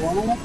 Dale.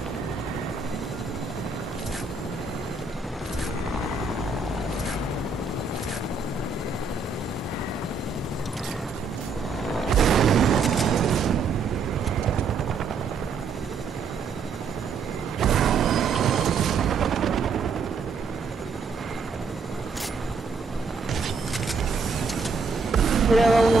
Mira, va uno.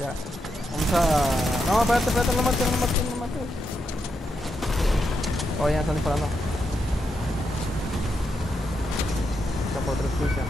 Ya. Vamos a. No, espérate, espérate, no mates, no mates, no mates. Oh, ya están disparando. Ya por tres pulsas.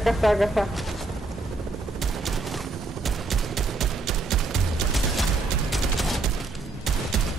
Acá está, acá está.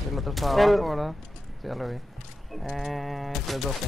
El otro está El- abajo, ¿verdad? Sí, ya lo vi. Eh. 312.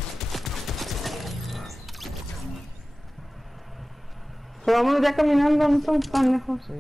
Pero vamos ya caminando, no estamos tan lejos. Sí.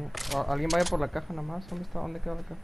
Alguien vaya por la caja nomás. ¿Dónde está? ¿Dónde queda la caja?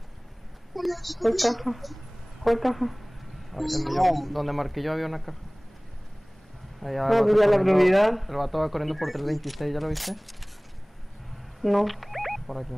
¿Cuál caja? ¿Cuál caja? Ah, yo- donde marqué yo había una caja. Allá No, pues ya la prioridad. El vato va corriendo por 326, ¿ya lo viste? No. Por aquí.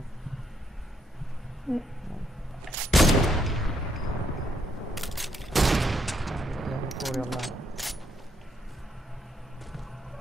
Ya me cubrió.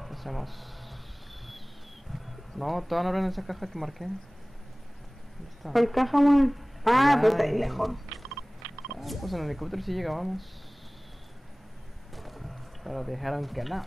¿Qué hacemos? No, todavía no abren esa caja que marqué. ¿Cuál caja, man? Ah, Ay. pues está ahí lejos. Ah, pues en el helicóptero sí llegábamos. Pero dijeron que no.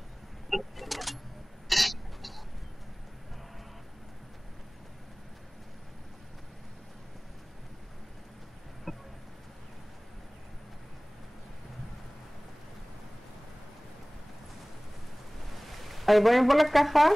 Ahí voy por la caja.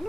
Sí,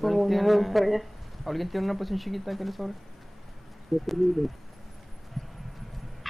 ¿no? ¿Alguien no voy por tiene, allá. ¿Alguien tiene una poción chiquita que le sobre?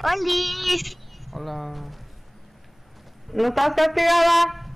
¡Olis! Hola. ¿No estás castigada?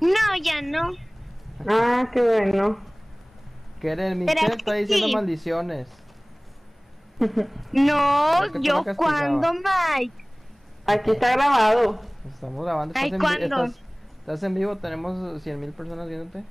No, ya no. Ah, qué bueno. Que eres es está diciendo sí. maldiciones. No, yo cuando, Mike. Aquí está grabado. Estamos grabando. Ay, ¿cuándo? estás, estás en vivo, tenemos 100 mil personas viéndote.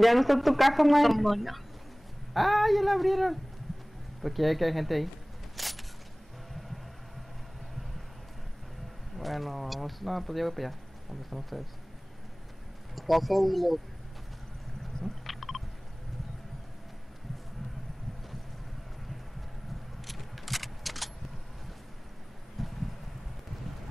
Ya no está en tu caja, man. ¿Cómo no? ¡Ah, ya la abrieron! Porque ya hay que hay gente ahí. Bueno, vamos. No, pues llego para allá. ¿Dónde están ustedes?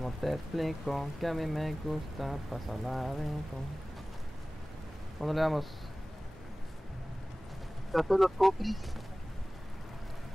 Como te explico que a mí me gusta pasarla rico. ¿Cuándo le damos? De los cofres.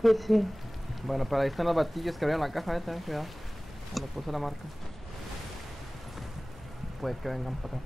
Pues sí. Bueno, pero ahí están los batillos que abrieron la caja, eh, ten cuidado. Cuando puse la marca. Puede que vengan para acá.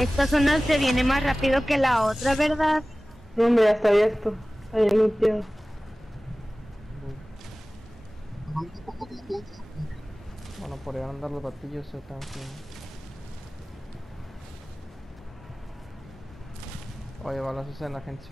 Esta zona se viene más rápido que la otra, ¿verdad? No, hombre, ya está abierto. Está bien limpiado. Bueno, por ahí van a andar los batillos, tengo que... Oye, balazos en la agencia.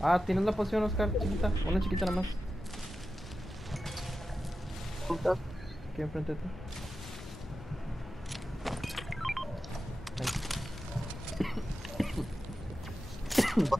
Ah, tienes la poción, Oscar, chiquita. Una chiquita nada más. Aquí enfrente de ti.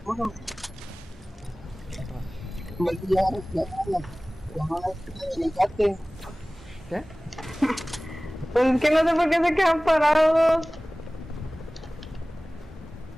Ahí. ¿Qué? Pues es que no sé por qué se quedan parados.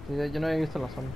Sí, yo- no había visto la zona.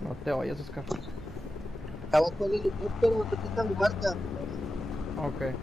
No te oyes, Oscar. Abajo del helicóptero, te quitan marca. Ok. Ay,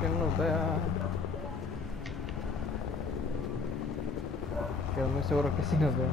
que no vea. Quedo muy seguro que sí nos vea.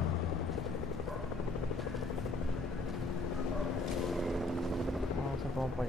Vamos a vamos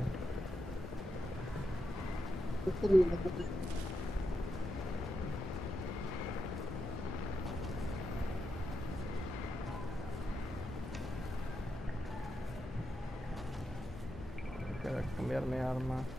para cambiar mi arma.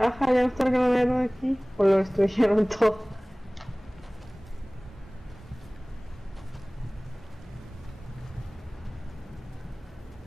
Caja, ya no está el granero aquí. O lo destruyeron todo.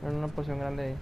En una posición grande ahí.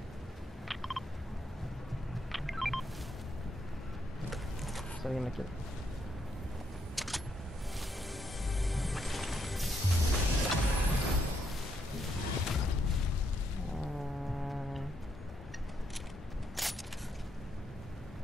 Si alguien la quiere.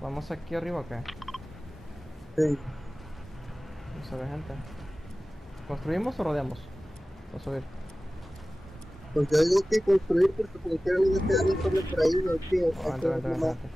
¿Vamos aquí arriba o qué? Sí. No se ve gente. ¿Construimos o rodeamos? Para subir. Pues yo digo que construir porque como quiera no me queda ni forma por ahí, no tío. Vente, vente, vente, vente.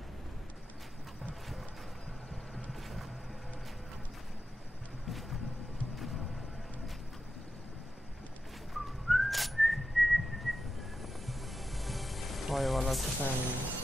Voy a llevar las cosas en...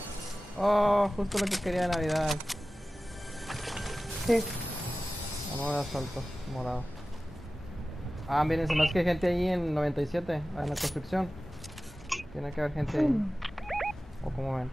Oh, justo lo que quería de Navidad. Sí. Vamos de asalto, morado. Ah, miren, se me hace que hay gente ahí en 97, en la construcción. Tiene que haber gente ahí. O como ven.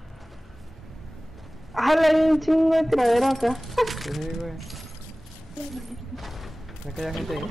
Ah, hay un chingo de tiradero acá. Sí, sí, güey. Tiene que haya gente ahí.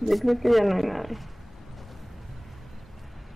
Yo creo que ya no hay nadie.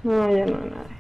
No, ya no hay nadie.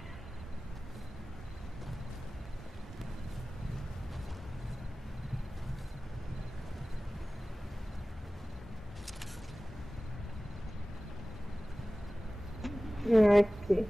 Aquí.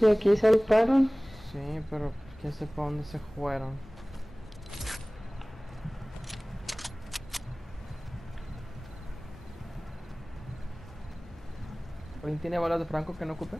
Y aquí saltaron. Sí, pero quién sepa dónde se fueron. ¿Alguien tiene balas de Franco que no ocupe?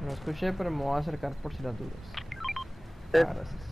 No escuché, pero me voy a acercar por si las dudas. Ah, gracias.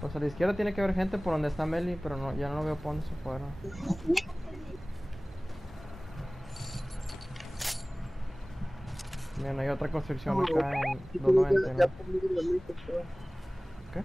Pues a la izquierda tiene que haber gente por donde está Meli, pero no, ya no veo por dónde se fueron. Miren, hay otra construcción acá en Ya 290. ¿no? pongo la lista, todo. ¿Qué?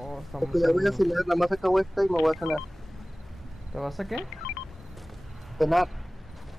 Oh, estamos Porque ya voy a en- cenar, nada más acabo esta y me voy a cenar. ¿Te vas a qué? Cenar.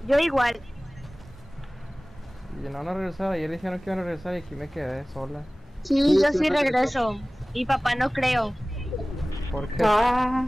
Yo igual. Y no van a regresar. Ayer dijeron que iban a regresar y aquí me quedé sola. Sí, Sí, yo sí, sí. regreso. Y papá no creo. ¿Por qué? Ah,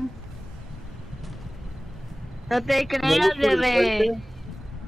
No te creas, bebé.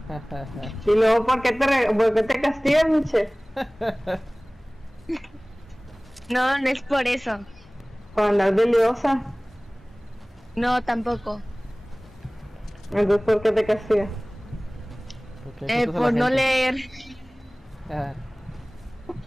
y luego, ¿por qué te, re- por qué te castigas, Miche? No, no es por eso. Por andar de liosa. No, tampoco. Entonces, ¿por qué te castigas? Porque Eh, por no leer. Ah.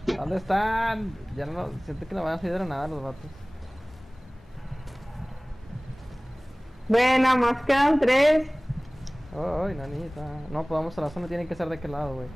¿Dónde están? Ya no, siento que no van a salir de la nada los vatos. Bueno, más quedan tres. Ay, nanita. No, pues vamos a la zona, tienen que ser de qué lado, güey.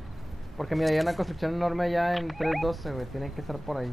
Porque mira, hay una construcción enorme allá en 312, güey. Tienen que estar por ahí.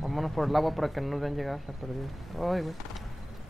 Vámonos por el agua para que no nos vean llegar, se ha perdido. Ay, güey.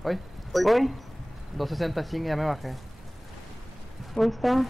Ay, Uy, 260, ching, ya me bajé. ¿dónde está?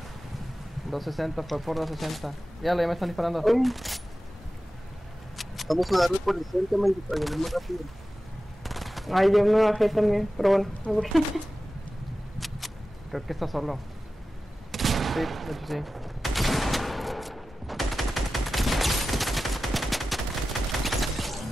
260, fue por 260. Ya, ya me están disparando. Vamos a darle por el centro, men, para llegar más rápido. ay, yo me bajé también, pero bueno, me voy. Creo que está solo. Sí, de hecho sí.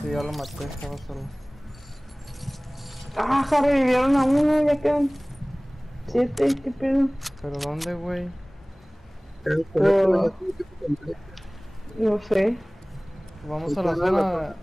Sí, ya lo maté, estaba solo. Ah, ja, revivieron a uno, ya quedan siete, qué pedo. ¿Pero dónde, güey? Creo que por eso Oh. No sé. Vamos a Ahorita la zona.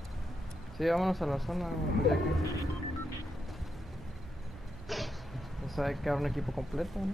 Sí, vámonos a la zona, güey, ya que. O sea, hay que dar un equipo completo, ¿no?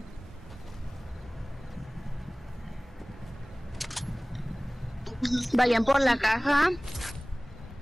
Vayan por la caja.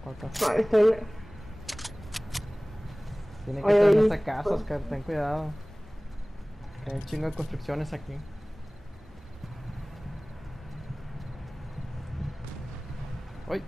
Por acá. Ah, estoy... Tiene que estar en esta casa, Oscar, ten cuidado. Que hay un chingo de construcciones aquí. ¡Uy!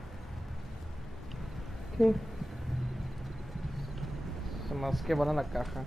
Se más que van a la caja.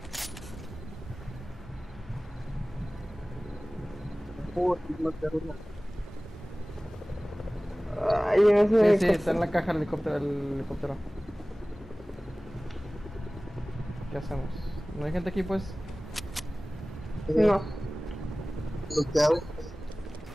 Ay, sé. Sí, sí, está en la caja el helicóptero. El helicóptero. ¿Qué hacemos? ¿No hay gente aquí, pues? No, Luteado.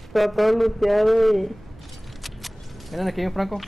está todo looteado y... Miren, aquí hay un franco.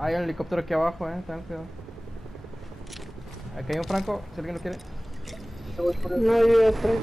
Hay un helicóptero aquí abajo, eh. Tengan cuidado. Aquí hay un franco, si alguien lo quiere. Yo voy por el- No, yo ya estoy.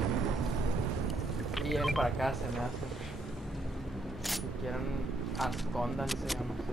Y viene para acá, se me hace. Si quieren, escóndanse, o no sé.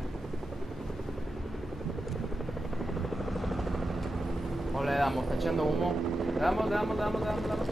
O le damos, está echando humo. Le damos, le damos, le damos, le damos, le damos.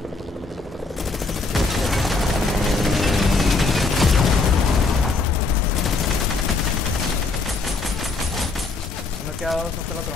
Uno queda dos, hasta el otro.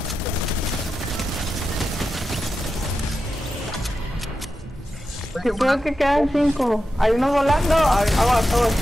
Creo que quedan cinco. Hay uno volando. Ay, aguas, aguas.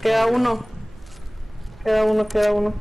Queda uno. Queda uno, queda uno.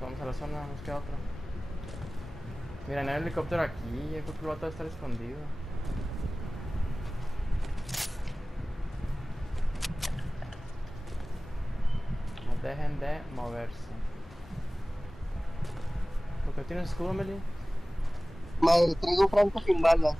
Vamos a la zona, nos queda otra. Mira, no hay helicóptero aquí, yo creo que el vato debe estar escondido. Dejen de moverse. ¿Por qué tienes escudo, Meli? Madre, traigo franco sin balas.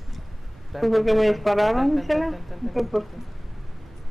Pues porque me dispararon, Michela. ten.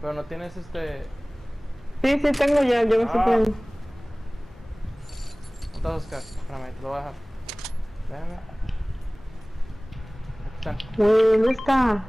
Pero no tienes este... Sí, sí, tengo ya, yo me estoy poniendo. ¿Dónde estás, Oscar? Espérame, te lo voy a dejar. Déjame. Aquí están. Uy, ¿dónde está?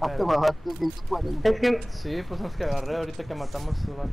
Pero- bajaste 140. Es que Sí, pues son los que agarré ahorita que matamos a sus vatos.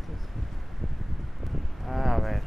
A ver.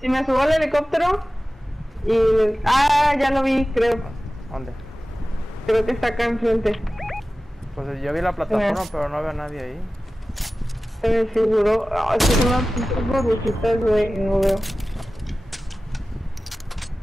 si me subo al helicóptero y... Ah, ya lo vi, creo. ¿Dónde? Creo que está acá enfrente. Pues yo vi la plataforma, pero no veo a nadie ahí. Se me figuró... Ah, es que son unas pinches burbujitas, güey, y no veo.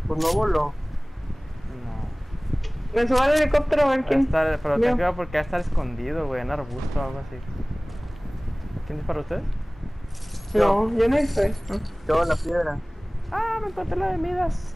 Pues no voló. Me subo al helicóptero a ver quién... estar, pero Yo. ten cuidado porque va a estar escondido, güey, en arbusto o algo así. ¿Quién dispara usted? No, yo no estoy. Yo la piedra. Ah, me encontré la de Midas.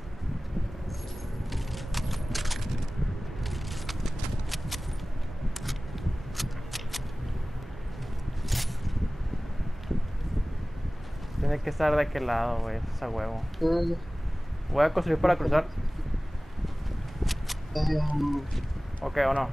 Tiene que estar de aquel lado, güey, eso es a huevo. Mm, Voy a construir para cruzar. Em, Ok, o no.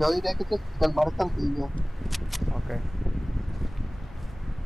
yo diría que te calmar tantillo. Ok.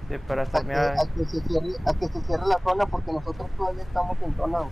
Sí, pero hasta, A que, mira. a, que se cierre, a que se cierre la zona porque nosotros todavía estamos en zona. ok.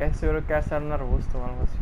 Estoy seguro que va a ser un arbusto o algo así.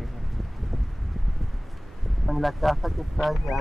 En la casa que está allá.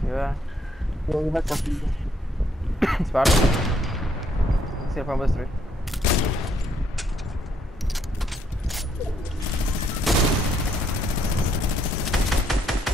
Sí, ¿verdad? Y hay una casilla. Disparo. Sí, lo podemos destruir.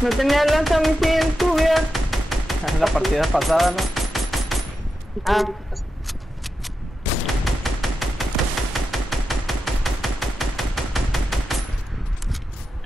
No tenía lanzamisil, subía. En la partida pasada, ¿no? Ah,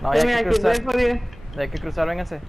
No, hay que cruzar. hay que cruzar, vénganse.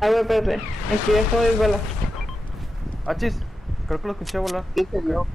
A ver, espérate. Aquí dejo de balas. Ah, chis. Creo que lo escuché volar. ¿Qué se vio?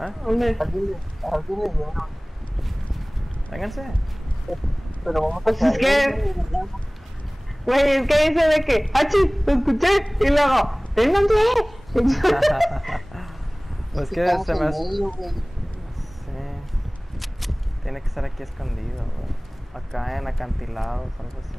¿Eh? ¿Dónde? Alguien le, alguien le dio. Vénganse. Pero vamos a Pues es que- Güey, es que dice de que, ¡Achis! Lo escuché. Y luego, ¡Vénganse! Pues que se me hace. medio. Sí. Tiene que estar aquí escondido, güey. Acá en acantilados, algo así.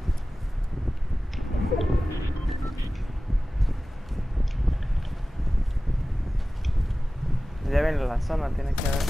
Ya ven la zona, tiene que haber.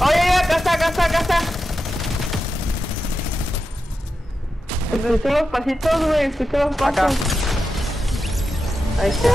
Oye, oye, acá está, acá está, acá está. Escucho los pasitos, güey, escucho los pasos. Acá. Ahí está.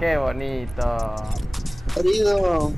¡Qué bonito! Querido.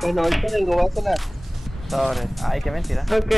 Bueno, ahorita le digo, va a sonar. Sobres. Ay, qué mentira. Ok.